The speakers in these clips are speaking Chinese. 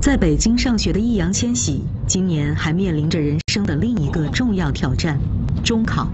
在北京上学的易烊千玺，今年还面临着人生的另一个重要挑战——中考。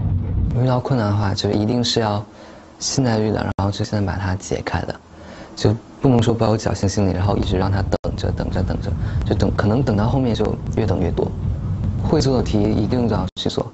遇到困难的话，就一定是要现在遇到，然后就现在把它解开的，就不能说抱有侥幸心理，然后一直让它等着、等着、等着，就等，可能等到后面就越等越多。会做的题一定都要去做，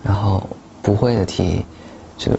然后不会的题，就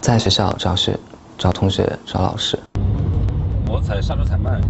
在学校找是找同学、找老师。我踩刹车踩慢，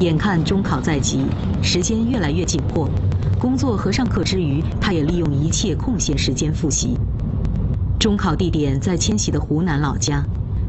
眼看中考在即，时间越来越紧迫，工作和上课之余，他也利用一切空闲时间复习。中考地点在千玺的湖南老家，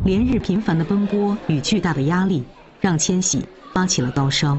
连日频繁的奔波与巨大的压力，让千玺发起了高烧。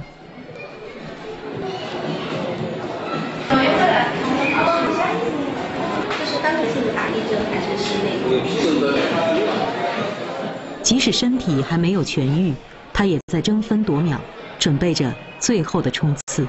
打地针还是室内？即使身体还没有痊愈，他也在争分夺秒，准备着最后的冲刺。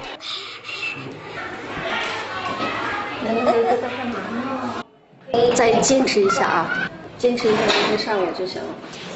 再坚持一下啊，坚持一下，明天上午就行了。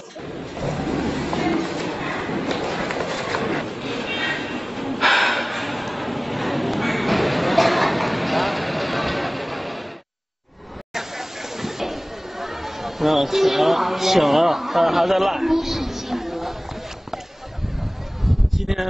嗯，醒了，醒了，但是还在赖。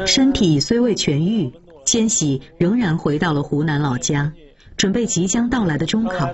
身体虽未痊愈，千玺仍然回到了湖南老家，准备即将到来的中考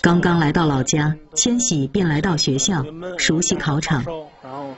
刚刚来到老家，千玺便来到学校，熟悉考场。然后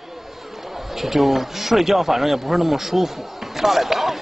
就就睡觉，反正也不是那么舒服。上来到，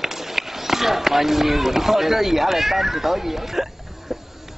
把你我这眼来单不到眼。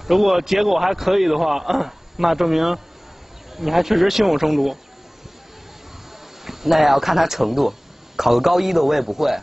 如果结果还可以的话，那证明你还确实胸有成竹。那也要看他程度，考个高一的我也不会。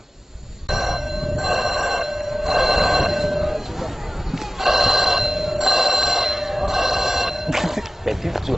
别闭嘴。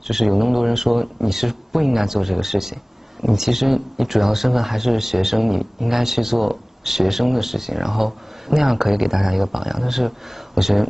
就是有那么多人说你是不应该做这个事情，你其实你主要身份还是学生，你应该去做学生的事情，然后那样可以给大家一个榜样。但是我觉得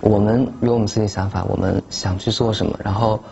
我们有我们自己的想法，我们想去做什么，然后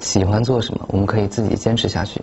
喜欢做什么，我们可以自己坚持下去。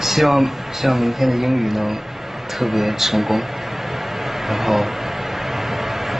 希望希望明天的英语能特别成功，然后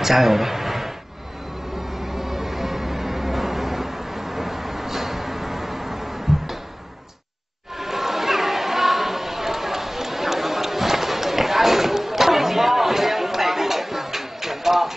加油吧！二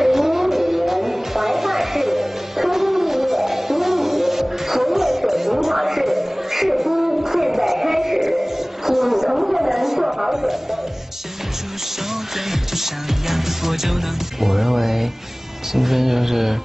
零一五年怀化市。我认为青春就是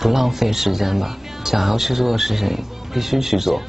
不浪费时间吧，想要去做的事情必须去做。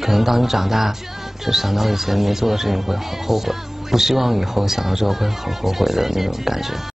可能当你长大，就想到以前没做的事情会很后悔，不希望以后想到之后会很后悔的那种感觉。